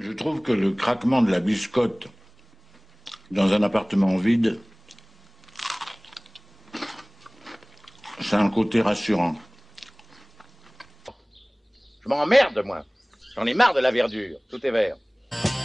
Je trouve que le craquement de la biscotte dans un appartement vide, c'est un côté rassurant. Je m'emmerde, moi. J'en ai marre de la verdure. Tout est vert.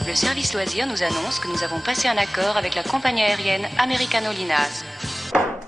Le service loisirs nous annonce que nous avons passé un accord avec la compagnie aérienne Americano Linas.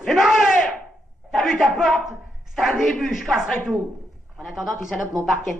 Les mains en l'air T'as vu ta porte? C'est un début, je casserai tout. En attendant, tu salopes mon parquet.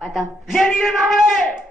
Attends. J'ai dit les l'air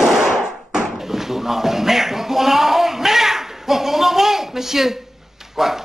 On tourne en rond, merde, on tourne en rond, merde On tourne en rond Monsieur, Quoi?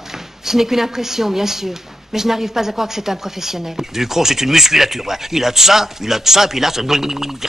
Ce n'est qu'une impression, bien sûr. Mais je n'arrive pas à croire que c'est un professionnel. Ducrot, c'est une musculature. voilà. Il a de ça, il a de ça, puis là, ça...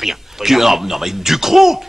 rien. Tu- non, non, mais Ducrot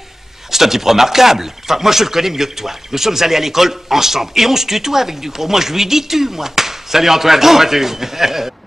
C'est un type remarquable. Enfin, moi, je le connais mieux que toi. Nous sommes allés à l'école ensemble. Et on se tutoie avec Ducrot. Moi, je lui dis tu, moi. Salut Antoine, comment vas-tu?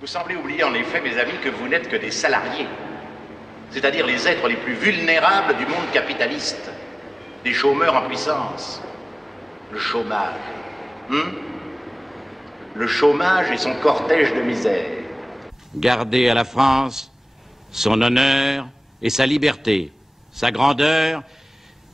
Vous semblez oublier en effet, mes amis, que vous n'êtes que des salariés. C'est-à-dire les êtres les plus vulnérables du monde capitaliste. Des chômeurs en puissance. Le chômage. Hum? Le chômage et son cortège de misère. Garder à la France son honneur et sa liberté, sa grandeur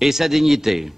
et sa dignité.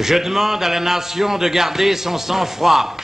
Je demande à la nation de garder son sang-froid.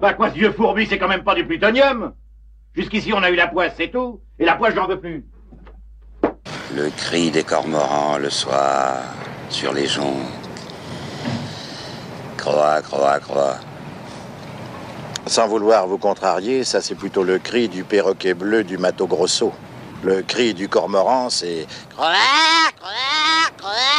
Bah quoi, ce vieux fourbi, c'est quand même pas du plutonium Jusqu'ici, on a eu la poisse, c'est tout. Et la poisse, j'en veux plus. Le cri des cormorans le soir sur les joncs. Croix, croix, croix. Sans vouloir vous contrarier, ça c'est plutôt le cri du perroquet bleu du Mato Grosso. Le cri du cormoran, c'est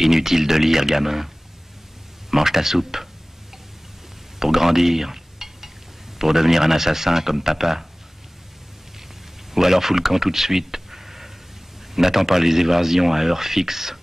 Inutile de lire, gamin. Mange ta soupe. Pour grandir. Pour devenir un assassin comme papa. Ou alors fous le camp tout de suite. N'attends pas les évasions à heure fixe.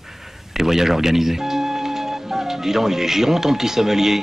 Les voyages organisés. Dis donc, il est giron, ton petit sommelier.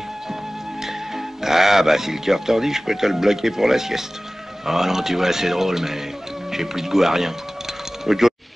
Ah bah si le cœur tordit, je peux te le bloquer pour la sieste. Oh non, tu vois, c'est drôle, mais j'ai plus de goût à rien.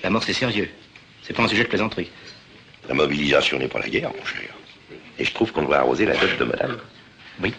La mort, c'est sérieux. C'est pas un sujet de plaisanterie. La mobilisation n'est pas la guerre, mon cher. Et je trouve qu'on devrait arroser la dot de madame. Oui.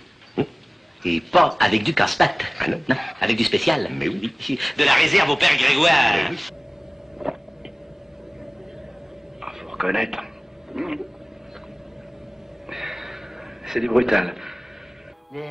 Et pas avec du casse-pattes. Ah non. Non, avec du spécial. Mais oui. De la réserve au père Grégoire. Ah, faut reconnaître. C'est du brutal. moi,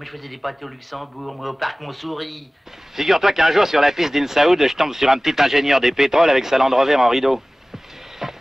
je faisais des pâtés au Luxembourg, moi, au parc Montsouris. Figure-toi qu'un jour, sur la piste d'Insaoud, je tombe sur un petit ingénieur des pétroles avec sa Land Rover en rideau.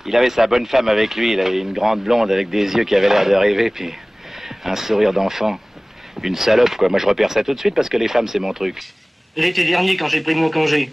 Il avait sa bonne femme avec lui, il avait une grande blonde avec des yeux qui avaient l'air de rêver, puis un sourire d'enfant. Une salope, quoi. Moi, je repère ça tout de suite parce que les femmes, c'est mon truc. L'été dernier, quand j'ai pris mon congé,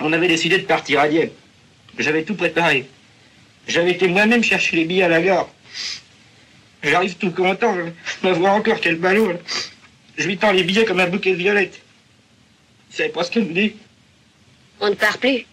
on avait décidé de partir à Dieppe. J'avais tout préparé. J'avais été moi-même chercher les billets à la gare. J'arrive tout content, je me vois encore quel ballot. Je lui tends les billets comme un bouquet de violettes. Vous savez pas ce qu'elle me dit On ne part plus.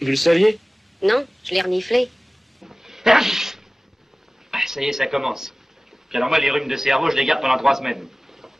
Vous le saviez? Non, je l'ai reniflé. Ah, Ça y est, ça commence. Puis alors moi, les rhumes de cerveau, je les garde pendant trois semaines.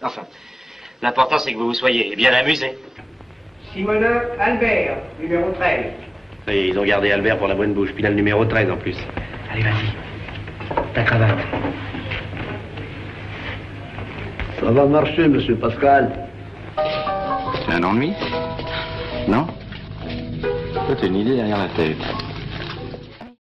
Enfin, l'important, c'est que vous vous soyez bien amusés. Simonin Albert, numéro 13. Et ils ont gardé Albert pour la bonne bouche. Puis là, le numéro 13 en plus. Allez, vas-y. Ta cravate. Ça va marcher, monsieur Pascal. C'est un ennui? Non? Toi, t'as une idée derrière la tête.